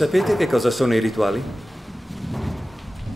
Sapete che cosa sono i rituali?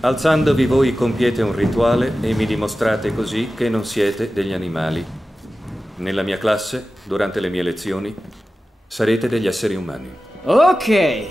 Alzandovi voi compiete un rituale e mi dimostrate così che non siete degli animali. Nella mia classe, durante le mie lezioni, sarete degli esseri umani. Ok.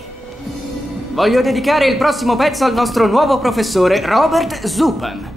Voglio dedicare il prossimo pezzo al nostro nuovo professore, Robert Zupan.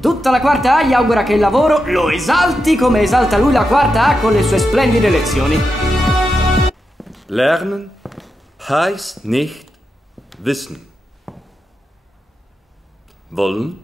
Tutta la quarta A gli augura che il lavoro lo esalti come esalta lui la quarta A con le sue splendide lezioni. Lernen heißt nicht wissen. Wollen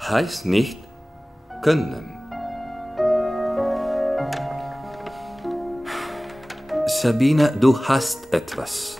heißt nicht können. Sabina, du hast etwas.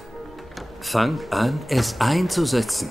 Fang an, es einzusetzen.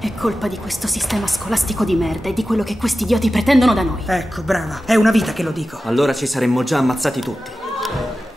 È colpa di questo sistema scolastico di merda e di quello che questi idioti pretendono da noi. Ecco, brava. È una vita che lo dico. Allora ci saremmo già ammazzati tutti.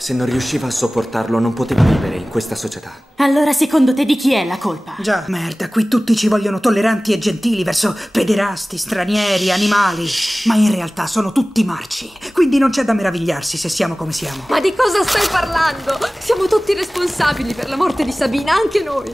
Se non riusciva a sopportarlo, non potevi vivere in questa società. Allora, secondo te di chi è la colpa? Già, merda, qui tutti ci vogliono tolleranti e gentili verso pederasti, stranieri, animali. Ma in realtà sono tutti marci. Quindi non c'è da meravigliarsi se siamo come siamo. Ma di cosa stai parlando? Siamo tutti responsabili per la morte di Sabina, anche noi.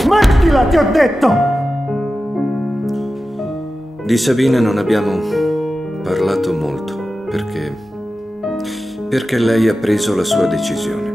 Smettila, ti ho detto! Di Sabina non abbiamo parlato molto perché. perché lei ha preso la sua decisione.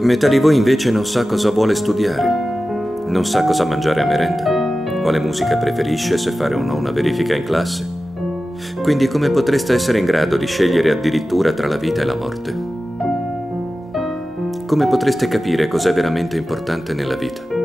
Metà di voi invece non sa cosa vuole studiare, non sa cosa mangiare a merenda, quale musica preferisce, se fare o no una verifica in classe. Quindi come potreste essere in grado di scegliere addirittura tra la vita e la morte? Come potreste capire cos'è veramente importante nella vita?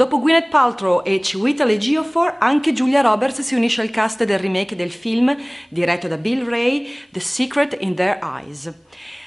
Dopo Gwyneth Paltrow e Chiwetel Ejiofor, anche Julia Roberts si unisce al cast del remake del film, diretto da Bill Ray, The Secret in Their Eyes.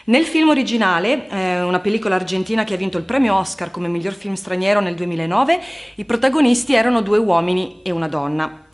Nel film originale, eh, una pellicola argentina che ha vinto il premio Oscar come miglior film straniero nel 2009, i protagonisti erano due uomini e una donna.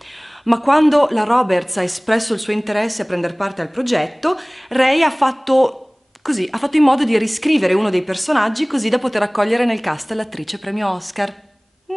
Ma quando la Roberts ha espresso il suo interesse a prendere parte al progetto, Ray ha fatto così, ha fatto in modo di riscrivere uno dei personaggi così da poter accogliere nel cast l'attrice premio Oscar.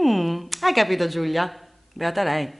Mm, hai capito Giulia? Beata lei.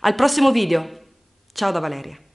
Al prossimo video. Ciao da Valeria.